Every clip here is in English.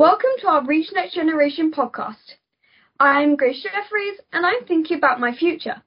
Welcome to our Reach Next Generation podcast. I'm Grace Jeffries and I'm thinking about my future.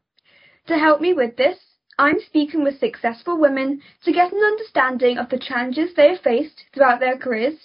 To help me with this, I'm speaking with successful women to get an understanding of the challenges they have faced throughout their careers,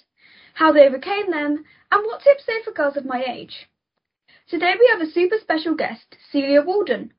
how they overcame them, and what tips they have for girls of my age. Today we have a super special guest, Celia Walden,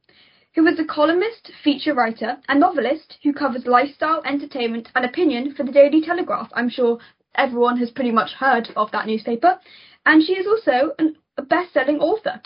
who is a columnist, feature writer, and novelist who covers lifestyle, entertainment, and opinion for the Daily Telegraph. I'm sure everyone has pretty much heard of that newspaper. And she is also an, a best selling author.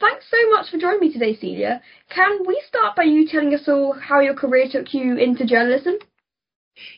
Thanks so much for joining me today, Celia. Can we start by you telling us all how your career took you into journalism?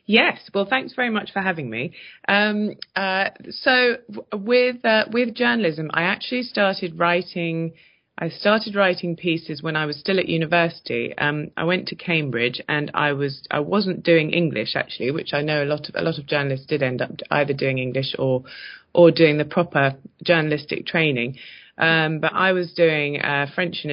Yes, well, thanks very much for having me. Um, uh, so, with uh, with journalism, I actually started writing I started writing pieces when I was still at university. Um, I went to Cambridge and I was I wasn't doing English actually, which I know a lot of a lot of journalists did end up either doing English or or doing the proper journalistic training. Um, but I was doing uh, French and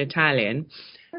Italian.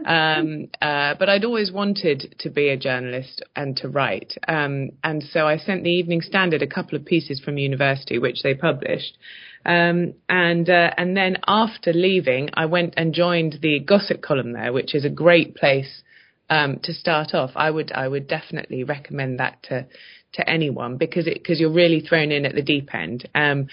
Um, uh, but I'd always wanted to be a journalist and to write. Um, and so I sent the Evening Standard a couple of pieces from university, which they published. Um, and uh, and then after leaving, I went and joined the gossip column there, which is a great place um, to start off. I would I would definitely recommend that to to anyone because it because you're really thrown in at the deep end um,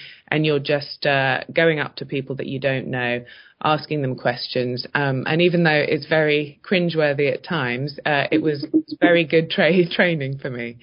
and you're just uh, going up to people that you don't know, asking them questions. Um, and even though it's very cringeworthy at times, uh, it was very good tra- training for me.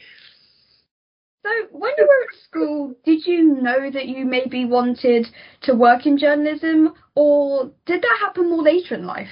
So, when you were at school, did you know that you maybe wanted to work in journalism, or did that happen more later in life?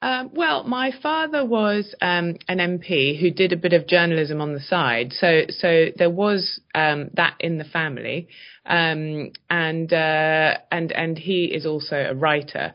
Um, well, my father was um, an MP who did a bit of journalism on the side, so so there was um, that in the family, um, and uh, and and he is also a writer.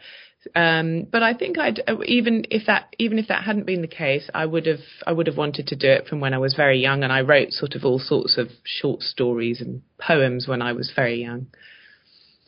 Um, but I think I'd even if that even if that hadn't been the case, I would have I would have wanted to do it from when I was very young, and I wrote sort of all sorts of short stories and poems when I was very young.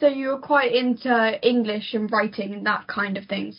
So you were quite into English and writing and that kind of things.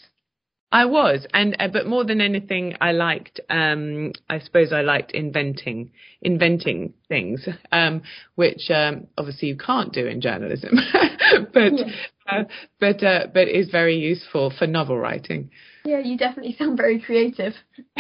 I was, and uh, but more than anything, I liked. Um, I suppose I liked inventing, inventing things, um, which um, obviously you can't do in journalism, but yeah. uh, but uh, but is very useful for novel writing. Yeah, you definitely sound very creative.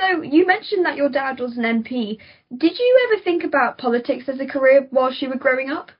so you mentioned that your dad was an MP. Did you ever think about politics as a career whilst you were growing up?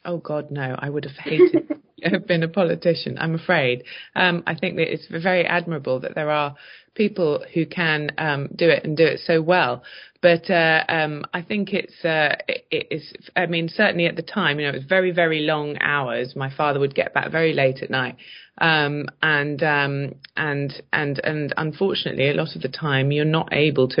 Oh God, no! I would have hated been a politician. I'm afraid. Um, I think that it's very admirable that there are people who can um, do it and do it so well. But uh, um, I think it's uh, it, it's. I mean, certainly at the time, you know, it was very very long hours. My father would get back very late at night, um, and um, and and and unfortunately, a lot of the time, you're not able to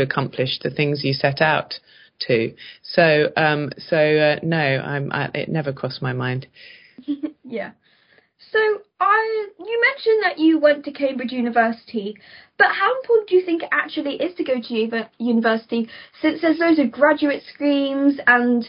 accomplish the things you set out to. So, um, so uh, no, I, it never crossed my mind. yeah. So, I you mentioned that you went to Cambridge University, but how important do you think it actually is to go to university since there's loads of graduate schemes and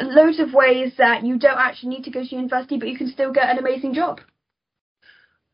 loads of ways that you don't actually need to go to university, but you can still get an amazing job?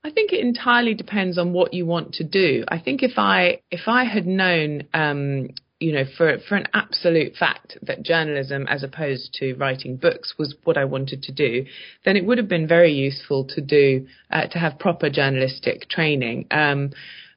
I think it entirely depends on what you want to do. I think if I if I had known um, you know, for for an absolute fact that journalism, as opposed to writing books, was what I wanted to do, then it would have been very useful to do uh, to have proper journalistic training. Um,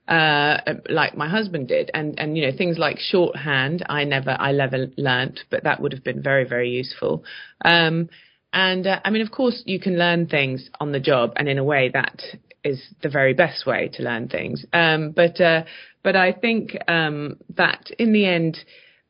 uh, like my husband did, and and you know things like shorthand, I never I never learnt, but that would have been very very useful. Um, and uh, I mean, of course, you can learn things on the job, and in a way that is the very best way to learn things. Um, but uh, but I think um, that in the end,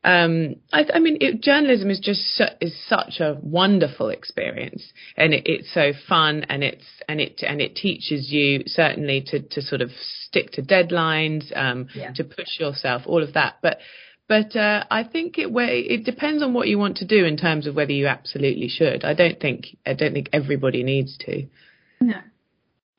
um, I, I, mean, it, journalism is just su- is such a wonderful experience, and it, it's so fun, and it's and it and it teaches you certainly to to sort of stick to deadlines, um, yeah. to push yourself, all of that. But but uh, I think it it depends on what you want to do in terms of whether you absolutely should. I don't think I don't think everybody needs to. No.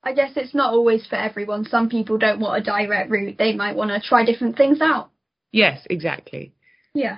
I guess it's not always for everyone. Some people don't want a direct route. They might want to try different things out. Yes, exactly. Yeah.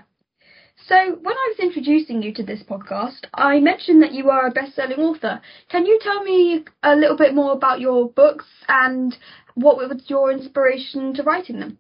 So, when I was introducing you to this podcast, I mentioned that you are a best-selling author. Can you tell me a little bit more about your books and what was your inspiration to writing them?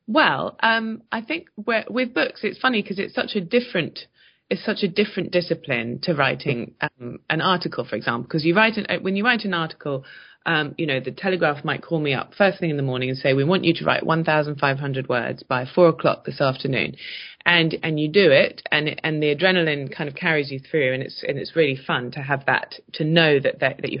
Well, um, I think with books, it's funny because it's such a different is such a different discipline to writing um, an article, for example, because you write an, when you write an article um, you know, the Telegraph might call me up first thing in the morning and say, we want you to write 1,500 words by four o'clock this afternoon. And, and you do it and, and the adrenaline kind of carries you through and it's, and it's really fun to have that, to know that, that, that you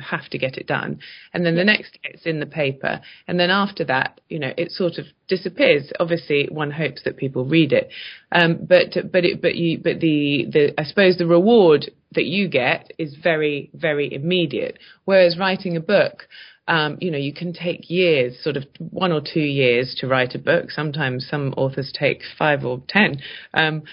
have to get it done. And then the next day it's in the paper. And then after that, you know, it sort of disappears. Obviously one hopes that people read it. Um, but, but it, but you, but the, the, I suppose the reward that you get is very, very immediate. Whereas writing a book, um, you know, you can take years, sort of one or two years to write a book. Sometimes some authors take five or ten. Um,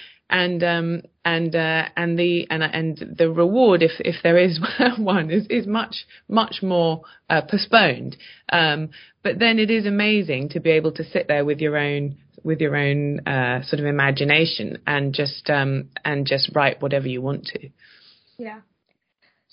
and um, and uh, and the and and the reward, if if there is one, is is much much more uh, postponed. Um, but then it is amazing to be able to sit there with your own with your own uh, sort of imagination and just um, and just write whatever you want to. Yeah.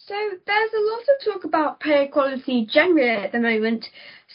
So there's a lot of talk about pay equality generally at the moment.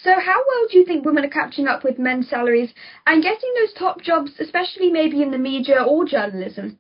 So how well do you think women are catching up with men's salaries and getting those top jobs, especially maybe in the media or journalism?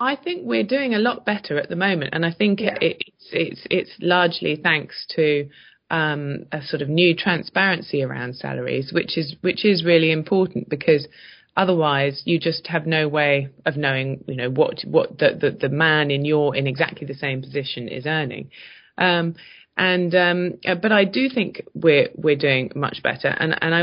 I think we're doing a lot better at the moment, and I think yeah. it, it's it's it's largely thanks to um, a sort of new transparency around salaries, which is which is really important because Otherwise, you just have no way of knowing, you know, what what the the, the man in your in exactly the same position is earning. Um, and um, uh, but I do think we're we're doing much better, and and I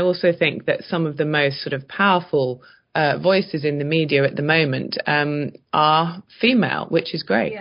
also think that some of the most sort of powerful uh, voices in the media at the moment um, are female, which is great.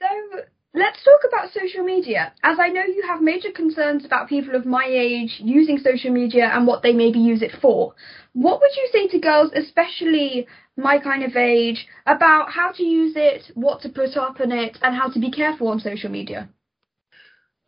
So Let's talk about social media, as I know you have major concerns about people of my age using social media and what they maybe use it for. What would you say to girls, especially my kind of age, about how to use it, what to put up on it, and how to be careful on social media?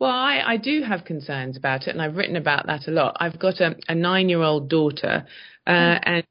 Well, I, I do have concerns about it, and I've written about that a lot. I've got a, a nine-year-old daughter, uh, mm. and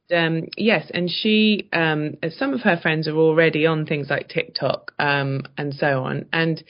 um, yes, and she, um, some of her friends are already on things like TikTok um, and so on. And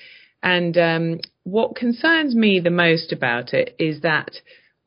and um, what concerns me the most about it is that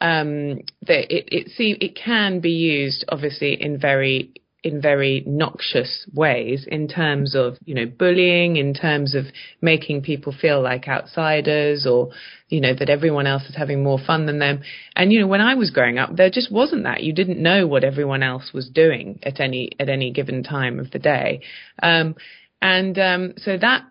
um, that it it, see, it can be used, obviously, in very in very noxious ways in terms of, you know, bullying, in terms of making people feel like outsiders or, you know, that everyone else is having more fun than them. And, you know, when I was growing up, there just wasn't that. You didn't know what everyone else was doing at any, at any given time of the day. Um, and um, so that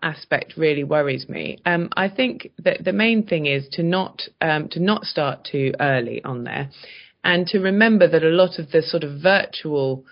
aspect really worries me. Um, I think that the main thing is to not um, to not start too early on there, and to remember that a lot of the sort of virtual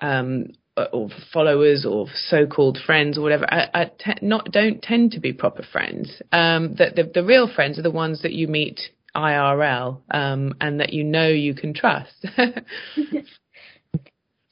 um, or followers or so-called friends or whatever are, are te- not don't tend to be proper friends. Um, that the, the real friends are the ones that you meet IRL um, and that you know you can trust.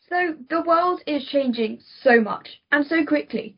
so the world is changing so much and so quickly.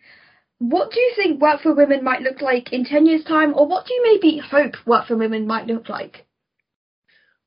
What do you think work for women might look like in 10 years' time, or what do you maybe hope work for women might look like?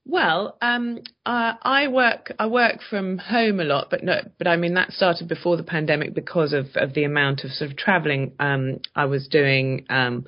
Well, um, uh, I work I work from home a lot, but no, but I mean that started before the pandemic because of, of the amount of sort of traveling um, I was doing um,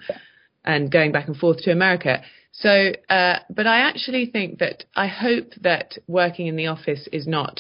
and going back and forth to America. So, uh, but I actually think that I hope that working in the office is not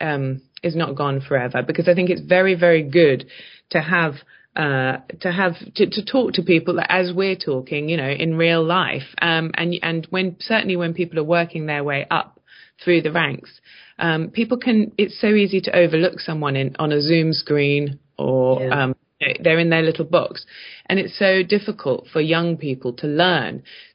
um, is not gone forever because I think it's very very good to have uh, to have to, to, talk to people as we're talking, you know, in real life. Um, and and when certainly when people are working their way up through the ranks, um, people can. It's so easy to overlook someone in on a Zoom screen or yeah. um, they're in their little box, and it's so difficult for young people to learn.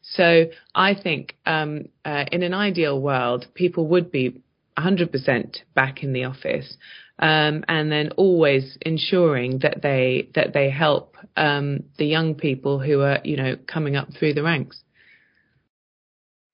So I think um, uh, in an ideal world, people would be 100% back in the office um, and then always ensuring that they that they help um, the young people who are you know coming up through the ranks.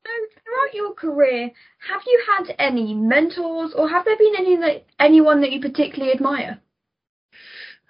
So throughout your career, have you had any mentors, or have there been any that, anyone that you particularly admire?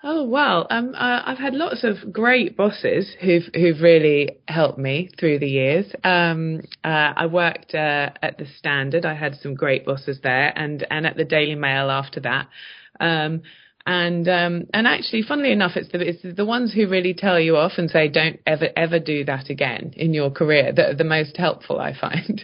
Oh well, um, uh, I've had lots of great bosses who've who've really helped me through the years. Um, uh, I worked uh, at the Standard. I had some great bosses there, and and at the Daily Mail after that. Um, and um, and actually, funnily enough, it's the it's the ones who really tell you off and say don't ever ever do that again in your career that are the most helpful. I find.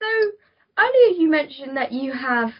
So earlier you mentioned that you have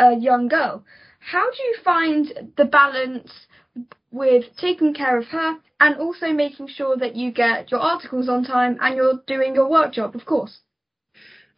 a young girl. How do you find the balance with taking care of her and also making sure that you get your articles on time and you're doing your work job, of course?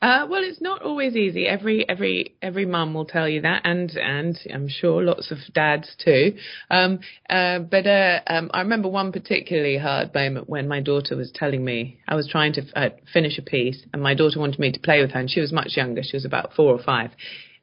Uh, well, it's not always easy. Every every every mum will tell you that, and and I'm sure lots of dads too. Um, uh, but uh, um, I remember one particularly hard moment when my daughter was telling me I was trying to uh, finish a piece, and my daughter wanted me to play with her, and she was much younger. She was about four or five,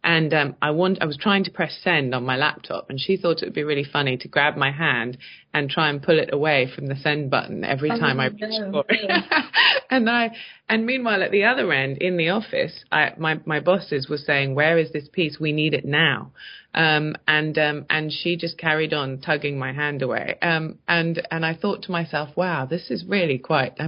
and um, I want I was trying to press send on my laptop, and she thought it would be really funny to grab my hand and try and pull it away from the send button every oh, time I pushed no. for it. and I and meanwhile at the other end in the office, I, my my bosses were saying, "Where is this piece? We need it now." Um, and um, and she just carried on tugging my hand away. Um, and and I thought to myself, "Wow, this is really quite. I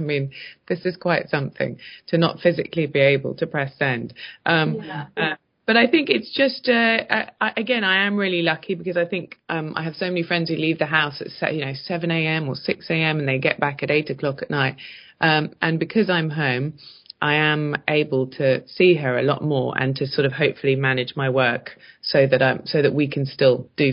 mean, this is quite something to not physically be able to press send." Um, yeah. Uh, but I think it's just uh, I, again I am really lucky because I think um, I have so many friends who leave the house at you know 7 a.m. or 6 a.m. and they get back at 8 o'clock at night, um, and because I'm home, I am able to see her a lot more and to sort of hopefully manage my work so that um so that we can still do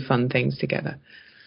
fun things together.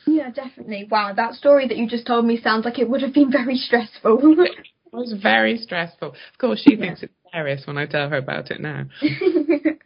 Yeah, definitely. Wow, that story that you just told me sounds like it would have been very stressful. it was very stressful. Of course, she yeah. thinks it's hilarious when I tell her about it now.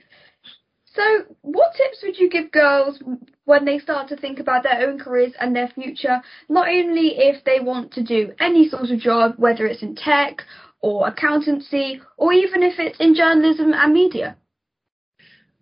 So, what tips would you give girls when they start to think about their own careers and their future? Not only if they want to do any sort of job, whether it's in tech or accountancy, or even if it's in journalism and media.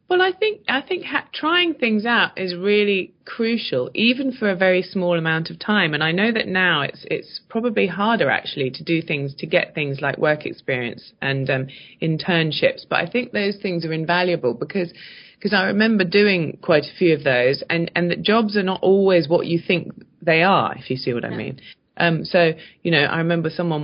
Well, I think I think ha- trying things out is really crucial, even for a very small amount of time. And I know that now it's it's probably harder actually to do things to get things like work experience and um, internships. But I think those things are invaluable because because I remember doing quite a few of those, and and that jobs are not always what you think they are, if you see what yeah. I mean. Um, so you know, I remember someone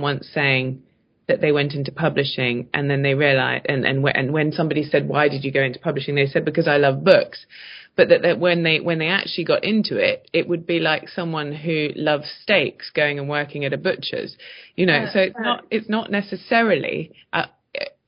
once saying that they went into publishing, and then they realized, and and, and when somebody said, "Why did you go into publishing?" they said, "Because I love books." But that, that when they when they actually got into it, it would be like someone who loves steaks going and working at a butcher's, you know. Yeah, so it's right. not it's not necessarily uh,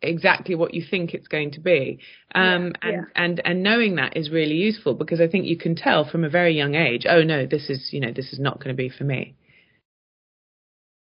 exactly what you think it's going to be. Um, yeah, and, yeah. and, and knowing that is really useful because I think you can tell from a very young age, oh no, this is, you know, this is not going to be for me.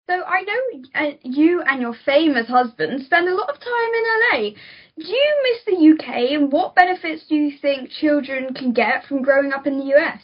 So I know uh, you and your famous husband spend a lot of time in LA. Do you miss the UK and what benefits do you think children can get from growing up in the US?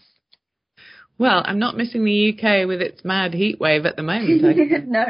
Well, I'm not missing the UK with its mad heat wave at the moment. no.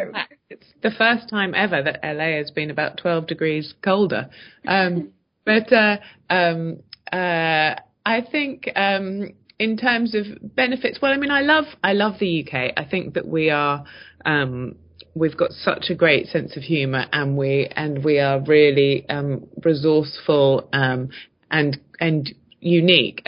It's the first time ever that LA has been about 12 degrees colder. Um, but uh, um, uh, I think um, in terms of benefits, well, I mean, I love I love the UK. I think that we are um, we've got such a great sense of humour, and we and we are really um, resourceful um, and and unique.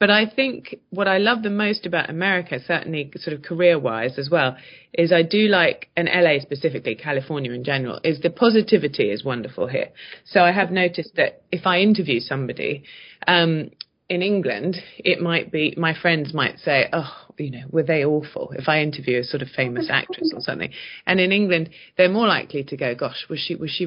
But I think what I love the most about America, certainly sort of career wise as well, is I do like, and LA specifically, California in general, is the positivity is wonderful here. So I have noticed that if I interview somebody, um, in England, it might be my friends might say, "Oh, you know, were they awful?" If I interview a sort of famous actress or something, and in England, they're more likely to go, "Gosh, was she was she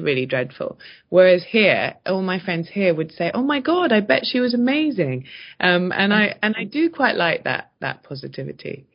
really dreadful?" Whereas here, all my friends here would say, "Oh my God, I bet she was amazing," um, and I and I do quite like that that positivity.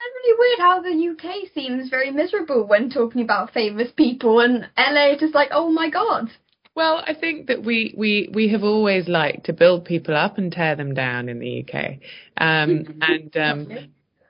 It's really weird how the UK seems very miserable when talking about famous people, and LA just like, "Oh my God." Well, I think that we, we, we have always liked to build people up and tear them down in the UK. Um, and, um,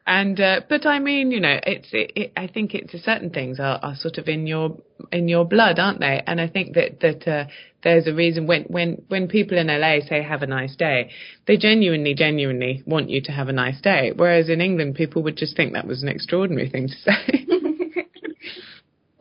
and, uh, but I mean, you know, it's, it, it, I think it's certain things are, are sort of in your, in your blood, aren't they? And I think that, that, uh, there's a reason when, when, when people in LA say have a nice day, they genuinely, genuinely want you to have a nice day. Whereas in England, people would just think that was an extraordinary thing to say.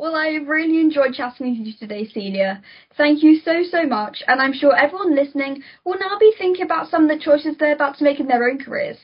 Well, I really enjoyed chatting with you today, Celia. Thank you so, so much, and I'm sure everyone listening will now be thinking about some of the choices they're about to make in their own careers.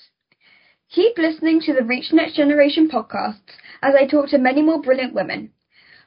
Keep listening to the Reach Next Generation podcasts as I talk to many more brilliant women.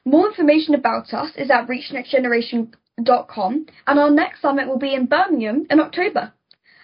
More information about us is at reachnextgeneration.com, and our next summit will be in Birmingham in October.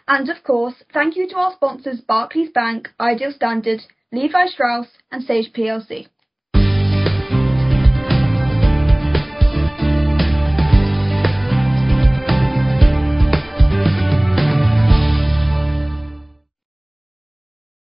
And of course, thank you to our sponsors Barclays Bank, Ideal Standard, Levi Strauss, and Sage PLC.